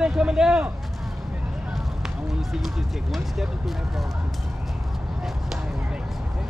in. Hey, ball's ain't coming down. I want you to see you just take one step and throw that ball to that side of the base, okay?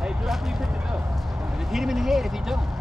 Hey, do after you pick it up. Hit him in the head if he don't.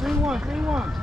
Three one, three one.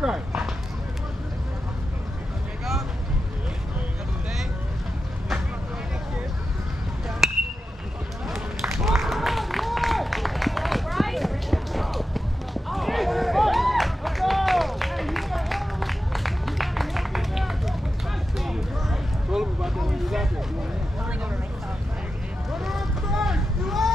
Balls,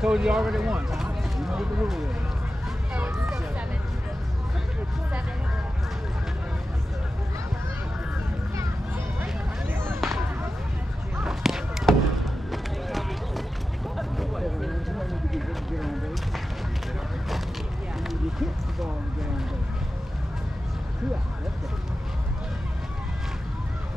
told you already once.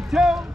22.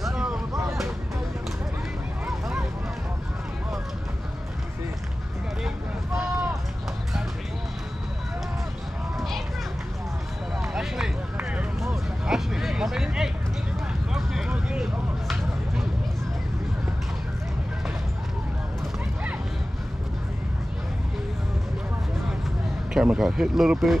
camera got hit a little bit.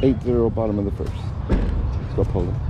8-0 bottom of the first. Let's go POLA.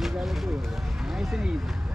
Nice and easy.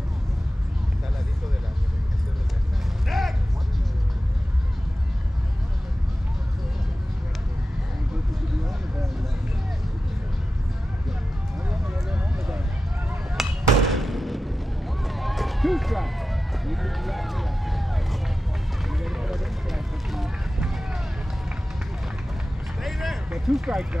strike, guys.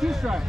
two strike.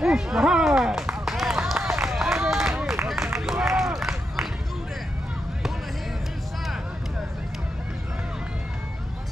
Oof, behind!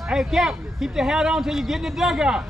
Hey, Cap, keep the hat on until you get in the dugout.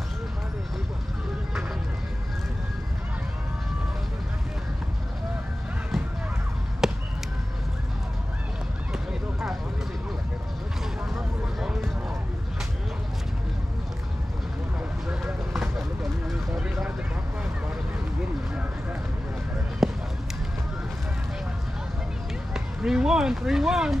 Three one, three one.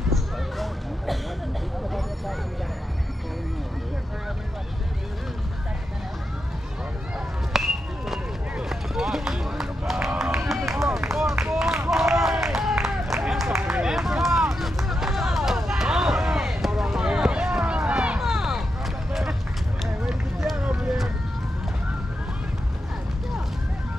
Take a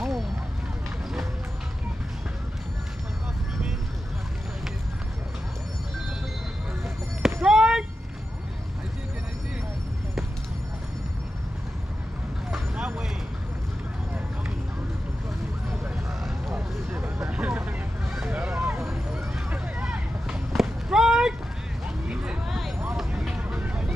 tag.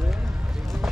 Yeah.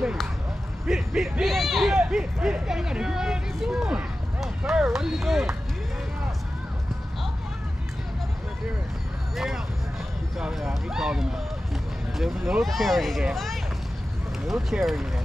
teammates. Beat beat beat beat beat it, beat. You gotta do what you doing. Oh, sir, what are you doing? He called it out. He called him out. Little, little there. Little carry there.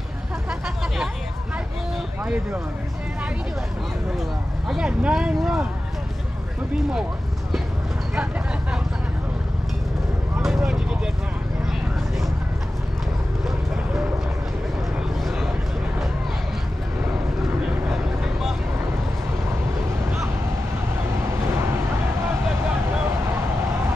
How you doing? How you doing? I'm really. I got nine runs. Could be more.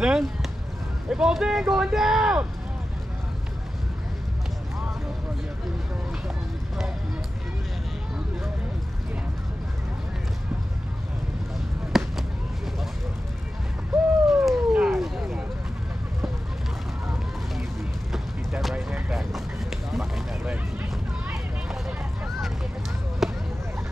Ball's in. Hey, ball's in, going down.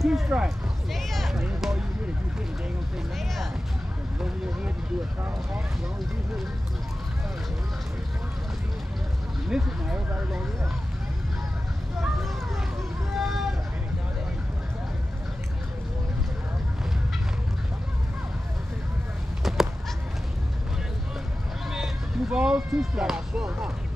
Two strikes.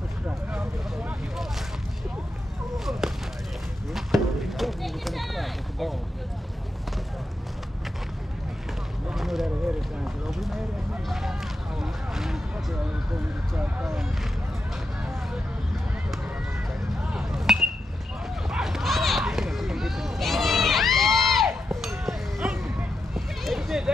Thank you.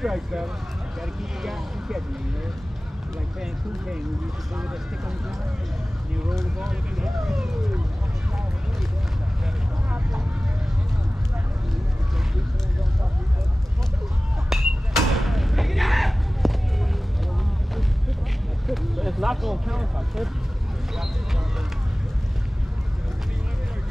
strikes, brother. Gotta keep your guys from catching you, man. Know? Like playing Fu Tang, we used to play with a stick on the ground and roll the ball up in the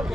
Give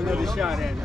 another shot at it.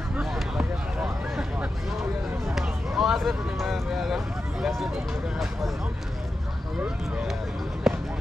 oh, that's it for me, man. Yeah, that's, that's it for me.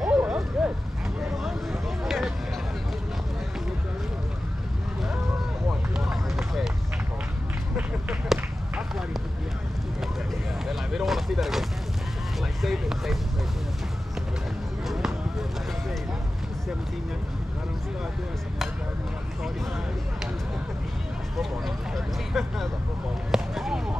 Oh, that's good.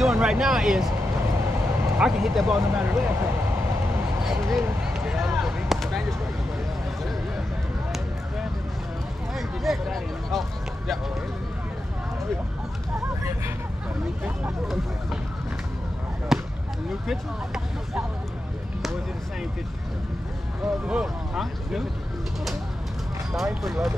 doing right now is I can hit that ball no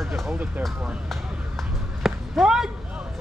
charge to Hold it there for him. Strike!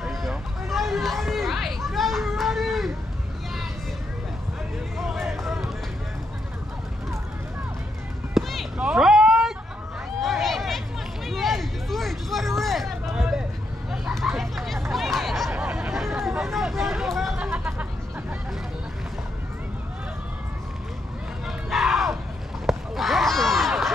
There you go. I know you're ready! Right. I know you're ready! Yes. Strike!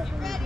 One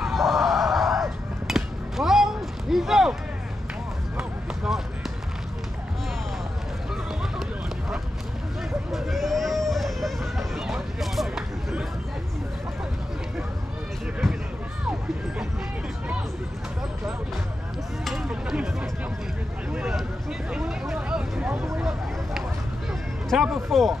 Top of four.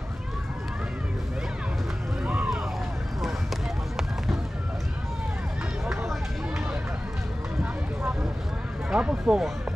Top of four.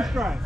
Balls, one strike.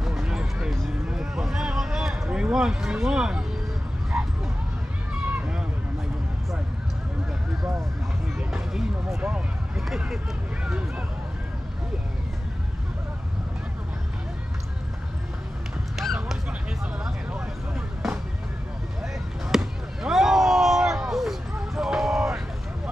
Oh, nice play, man. Nice play. Three one, three one. Now I might get a strike. We got three balls now. I can't get can't give you no more balls.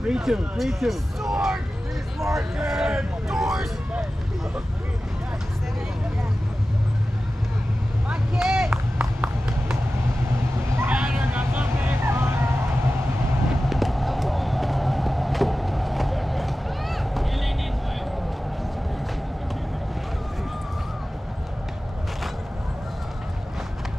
Three two, three two. My kid.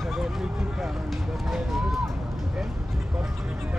I got a three two count on you, but you already hit it. Okay? But I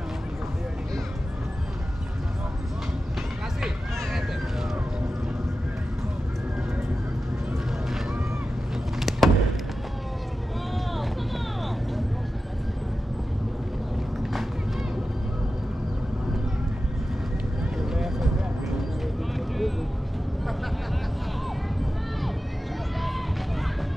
got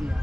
easier.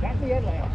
That's the end layout.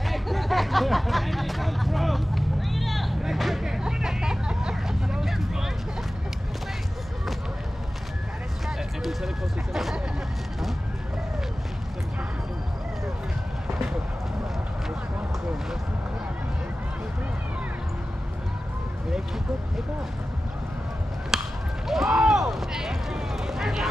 They keep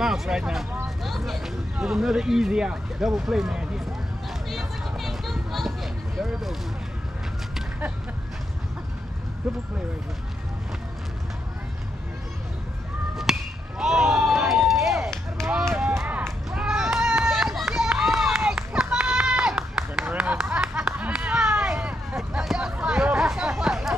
bounce right now. Another easy out. Double play, man. There it is. Double play right here.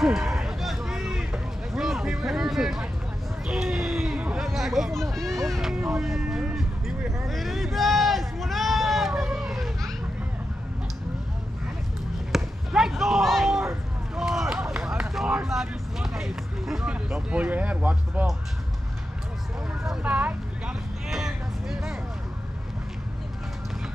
哼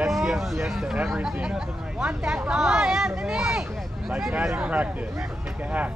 Yes, yes, yes to everything. Want that ball. Come Anthony. Like batting practice. Take a hack.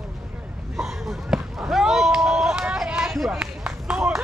All right, Two Anthony. out.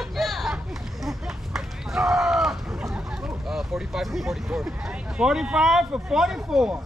Uh, 45 for 44. 45 for 44.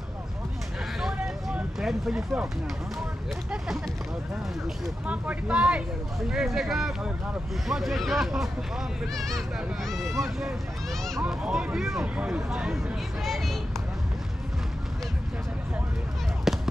You're betting for yourself now, huh? About time you get your Come on, 45. You got a free Here, thing. Jacob. No, it's not a free Come on, thing. Jacob. Come on, finish the first time. Come on, Jay.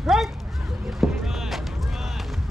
Strike!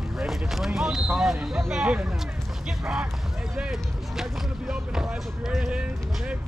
You ready to clean? He's calling him. You're a hitter now. Get back. Hey, Jay, strike's gonna be open, all right? So if you're ready to hit anything, okay?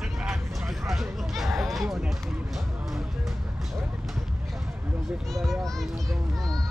They're doing that to you. Don't get not going home.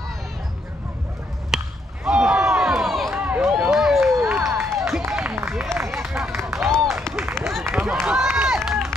Come on.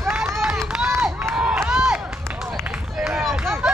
Run, 41. Run. Come on.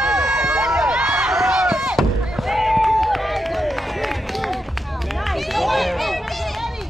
Nice. Come on, Anthony.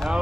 No.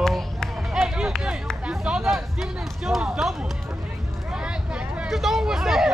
Hey, Ethan, you saw that? Steven didn't steal his double. Just don't what's that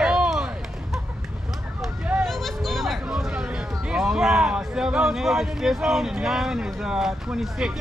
Oh, uh, 7 That was and 8 is 15 and 9 is uh, 26.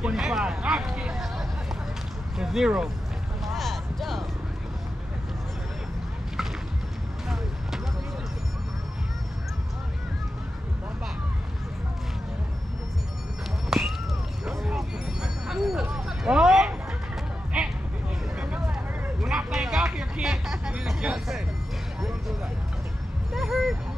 25 Knock it.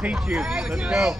Beat you. Let's go.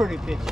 pretty picture.